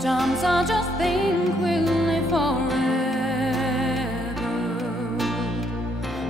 Sometimes I just think we'll live forever.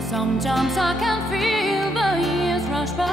Sometimes I can feel the years rush by.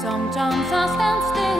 Sometimes I stand still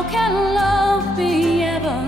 How can love be everlasting?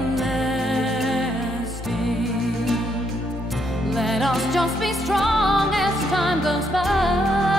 Let us just be strong as time goes by.